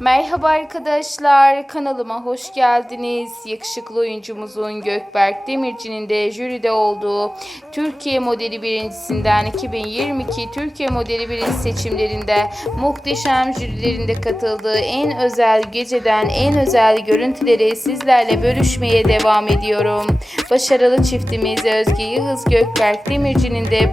Merhaba arkadaşlar, kanalıma hoş geldiniz. Yakışıklı oyuncumuzun Gökberk Demirci'nin de jüride olduğu Türkiye modeli birincisinden 2022 Türkiye modeli birinci seçimlerinde muhteşem jürilerinde katıldığı en özel geceden en özel görüntüleri sizlerle bölüşmeye devam ediyorum. Başarılı çiftimiz Özge Yıldız Gökberk Demirci'nin de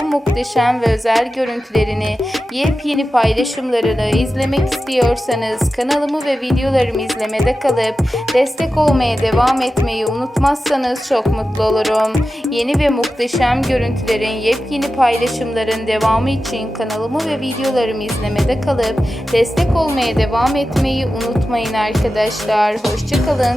bu muhteşem ve özel görüntülerini yepyeni paylaşımlarını izlemek istiyorsanız kanalımı ve videolarımı izlemede kalıp destek olmaya devam etmeyi unutmazsanız çok mutlu olurum. Yeni ve muhteşem görüntülerin yepyeni paylaşımların devamı için kanalımı ve videolarımı izlemede kalıp destek olmaya devam etmeyi unutmayın arkadaşlar. Hoşçakalın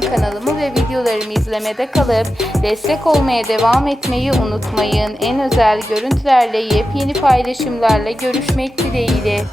kanalımı ve videolarımı izlemede kalıp destek olmaya devam etmeyi unutmayın. En özel görüntülerle yepyeni paylaşımlarla görüşmek dileğiyle.